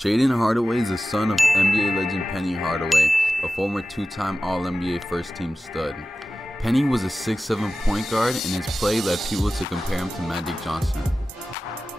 Jayden Hardaway is the son of NBA legend Penny Hardaway, a former two-time All-NBA first-team stud. Penny was a 6'7 point guard and his play led people to compare him to Magic Johnson.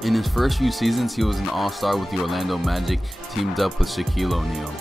In his first few seasons, he was an all-star with the Orlando Magic, teamed up with Shaquille O'Neal.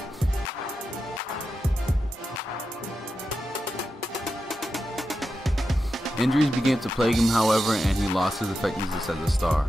Injuries began to plague him, however, and he lost his effectiveness as a star.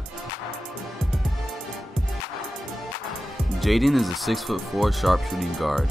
Jayden is a 6'4 sharpshooting guard.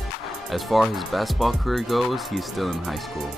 As far as his basketball career goes, he is still in high school.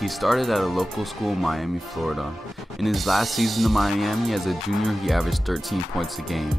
He started at a local school in Miami, Florida. In his last season in Miami as a junior, he averaged 13 points a game.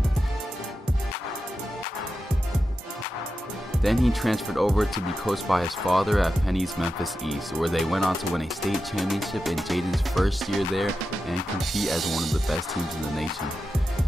Then he transferred over to be coached by his father at Penny's Memphis East, where they went on to win a state championship in Jayden's first year there and compete as one of the best teams in the nation.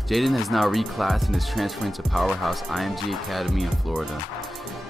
Jayden has now reclassed and is transferring to powerhouse IMG Academy in Florida.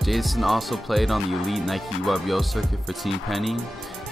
Jason also played on the elite Nike EYBL circuit for Team Penny,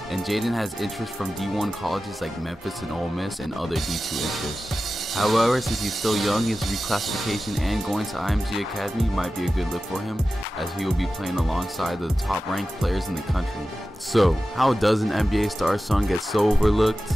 and Jayden has interest from D1 colleges like Memphis and Ole Miss and other D2 interests. However, since he's still young, his reclassification and going to IMG Academy might be a good look for him as he will be playing alongside the top ranked players in the country. So, how does an NBA star son get so overlooked?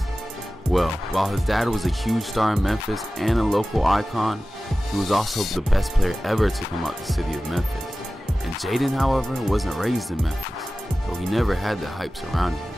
Well, while his dad was a huge star in Memphis and a local icon, he was also the best player ever to come out the city of Memphis. And Jayden, however, wasn't raised in Memphis, so he never had the hype surrounding him.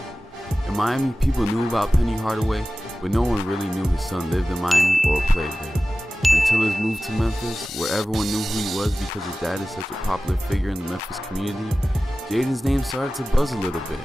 In Miami, people knew about Penny Hardaway but no one really knew his son lived in Miami or played there. Until his move to Memphis, where everyone knew who he was because his dad is such a popular figure in the Memphis community, Jayden's name started to buzz a little bit.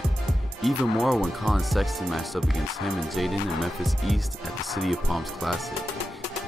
Even more when Collin Sexton matched up against him and Jayden in Memphis East at the City of Palms Classic.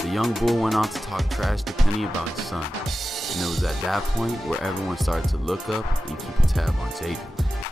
The young bull went on to talk trash to Penny about his son, and it was at that point where everyone started to look up and keep a tab on Jayden.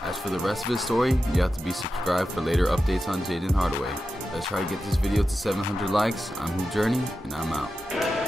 As for the rest of his story, you have to be subscribed for later updates on Jayden Hardaway. Let's try to get this video to 700 likes. I'm Hoop Journey, and I'm out.